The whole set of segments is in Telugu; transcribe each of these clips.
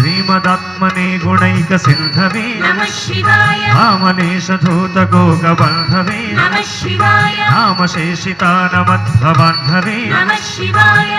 శ్రీమదాత్మనే గుణైక సిద్ధవే రామనేశూత గోగబంధవే రామశేషితానమధ్వబాంధవే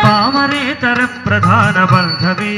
పామరేతర ప్రధాన బంధవే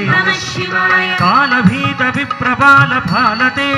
కాలభీత విప్రబాల భాలతే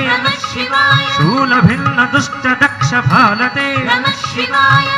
శూలభిన్న దుష్ట దక్ష భాలతే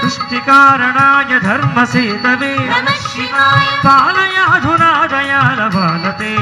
దుష్టికారణాయ ధర్మసేతవే. పాలయాధునాదయాల బాలతే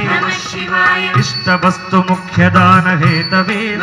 శివాయ. ఇష్టవస్తు ముఖ్యదాన హేతవే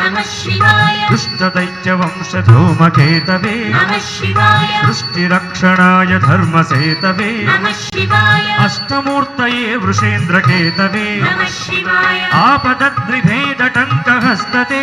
దుష్టదైత్య వంశ ధూమకేతవే దృష్టిరక్షణాయ ధర్మసేతవే. అష్టమూర్తయే వృషేంద్రకేతవే. ఆపదద్రిభేదటంకహస్తతే.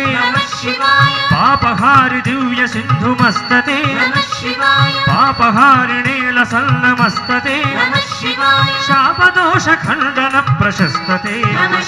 పాపహారి దివ్య సింధుమస్తతే పాపహారిణేల సన్నమస్తతే శాపదోష ఖండన ప్రశస్తతే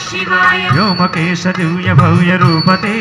శివ व्योमकेश दिव्य भव्य रूपते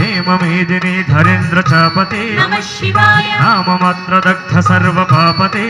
हेम मेदिनी धरेन्द्र चापते नाम मात्र दग्ध सर्व पापते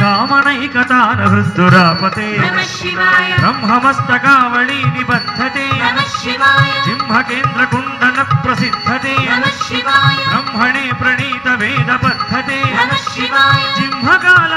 कामनैकतान हृद्दुरापते ब्रह्ममस्तकावळी निबद्धते सिंहकेन्द्र कुण्डन प्रसिद्धते ब्रह्मणे प्रणीत वेद बद्धते जिह्मकाल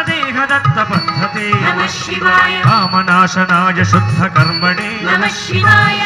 కామనాశనాయ శుద్ధ కర్మణి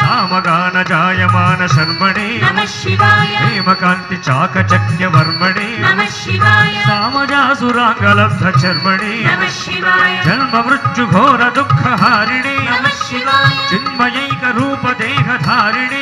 కామగాన జాయమాన శర్మణి హేమకాంతి చాకచక్యవర్మణి సామజాసురాంగలబ్ధ చర్మణి జన్మ మృత్యు ఘోర దుఃఖ హారిణి చిన్మయైక రూప దేహధారిణి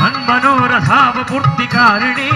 మన్మనోరథావపూర్తికారిణి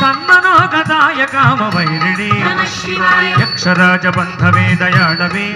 సన్మనోగదాయ కామవైరిణి యక్షరాజ బంధవే దయాళవే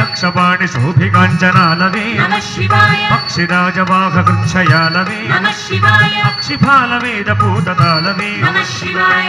దక్షపాణి శోభికాంచనాలవే పక్షిరాజ వాహకృక్షయాలవే పక్షిఫాల వేద పూతతాలవే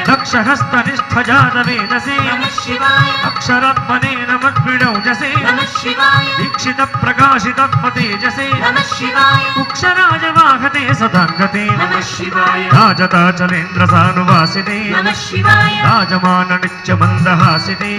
దక్షహస్త నిష్ఠజాత వేదసే అక్షరాత్మనే నమద్విడౌజసే శివాయ దీక్షిత ప్రకాశిత తేజసే కుక్షరాజ వాహతే సదాంగతే రాజతాచలేంద్ర సానువాసితే రాజమాన నిత్య మందహాసితే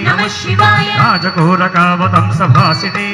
రాజఘోర కావతం సభాసితే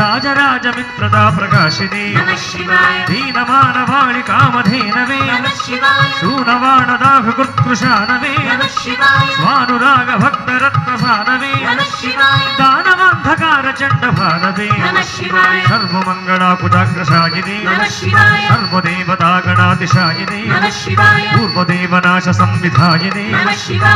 రాజరాజమిత్రదా ప్రకాశితే దీనమానవాళి కామధేనవే శూనవాణదాఘృత్కృషానవే స్వానురాగ భక్తరత్న సానవే దానవాంధకార చండ भारते सर्वमङ्गलाकुटाग्रशायिने सर्वदेवतागणातिशायिने पूर्वदेवनाशसंविधायिने।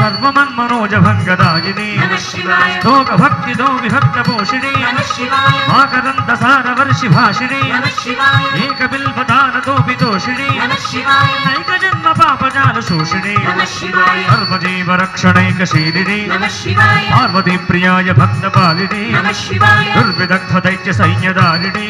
सर्वमन्मनोजभङ्गदायिने। लोकभक्तिदो विभक्तपोषिणे। माकरन्दसारवर्षिभाषिणे एकबिल्बदानतोऽपि तोषिणे नैकजन्म पापजालशोषिणे सर्वजीवरक्षणैकशीलिने पार्वतीप्रियाय भक्तपालिने। दुर्विदग्धदैत्यसैन्यदालिने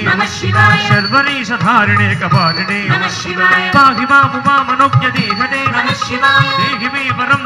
शर्वरीशधारिणे कपालिने पाहि मामु मामनोज्ञदेहने देहि मे परं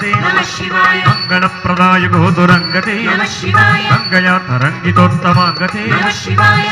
गङ्गते मङ्गलप्रदाय गोधुरङ्गते गङ्गया तरङ्गितोत्तमाङ्गते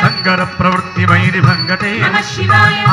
सङ्गरप्रवृत्तिमैरिभङ्गते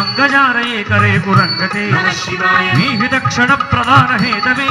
अङ्गजारये करे कुरङ्गते ीहितक्षणप्रधानहेतवे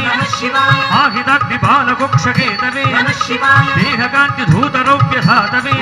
आहिताग्निपालकुक्षकेतवे देहकान्तिधूतरौप्यधातवे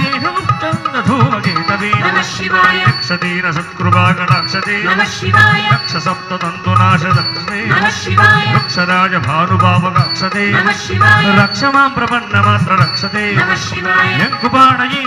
देहमुक्तं न धूमकेतवे శివాయ రక్షదీర సత్కృపాక రక్షదే నమ శివాయ రక్ష సప్త తంతునాశ రక్షదే నమ శివాయ రక్షరాజ భానుభావ రక్షదే నమ శివాయ రక్ష మాం ప్రపన్న మాత్ర రక్షదే నమ శివాయ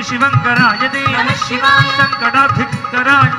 శివంకరాయ దే నమ శివాయ సంకటాధికరాయ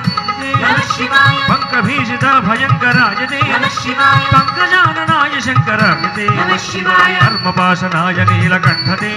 పంకభీషిత భయంకరాయ పంకజాననాయ శంకరాయ ధర్మపాశనాయ నీలకంఠతే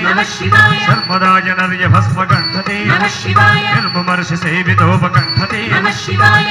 శర్మదాయ నర్య భస్మకంఠతే నిర్మమర్షి సేవితోపకంఠతే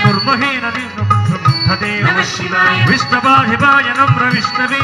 దుర్మహేన నిర్మ वर्धदेव विष्णवाहिवाय नम्र विष्णवे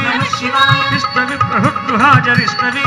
विष्णवि प्रहृद्गृहाज विष्णवे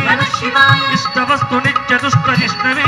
इष्टवस्तु नित्यदुष्ट विष्णवे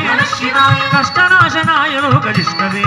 कष्टनाशनाय लोकजिष्णवे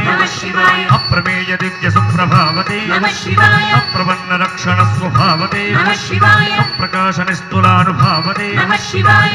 अप्रमेय दिव्य सुप्रभावते अप्रपन्न रक्षण स्वभावते अप्रकाशन స్థూలానుభావతే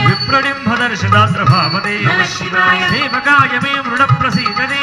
విప్రడింభ దర్శదాద్రభావతే సేవకాయ మే మృణ ప్రసీదతే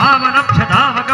భావనభ్యధావక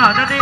ప్రసాదదే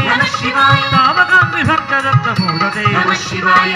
కామకాం విభక్తదత్తమూలదే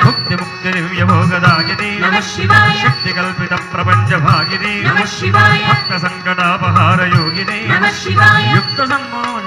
ముక్తి శక్తి కల్పిత ప్రపంచ భాగిదే భక్త సంకటాపహార యోగిదే యుక్త సమ్మోహన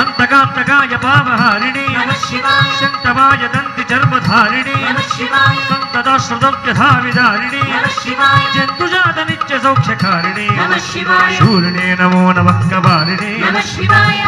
అంతకాంతకాయ పావహారిణి. శంకవాయ దంతి చర్మధారిణి श्रुतव्यथाविदारिणी जन्तुजात नित्य सौख्यकारिणी शूलिणे नमो नमः कपालिणे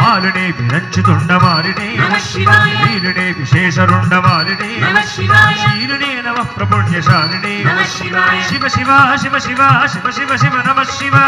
पालिणे विरञ्चितुण्डमालिणे शीलिणे विशेषरुण्डमालिणे शीलिणे नमः प्रपुण्यशालिणे शिव शिवा शिव शिवा शिव शिव शिव नमः शिवा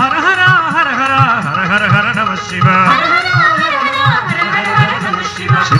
हर हरा हर हरा हर हर हर नमः शिवा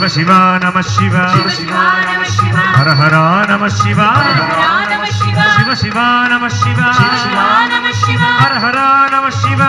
నమ శివ నమ శివ. హర హర నమ శివ. శివ శివ నమ శివ. హర హర నమ శివ.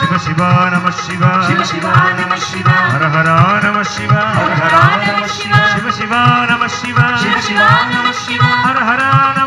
శివ శివ నమ శివ. హర హర నమ శివ. శివ శివ నమ శివ. హర హర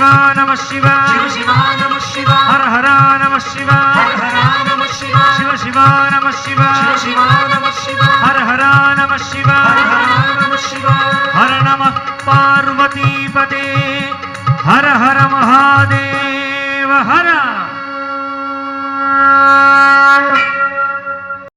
शिवा नमः शिवा शिव शिवा नमः शिवा हर हरा नमः शिवा हर हरा नमः शिवा शिव शिवा नमः शिवा शिव शिवा नमः शिवा हर हरा नमः शिवा हर हरा नमः शिवा हर नमः पार्वतीपते हर हर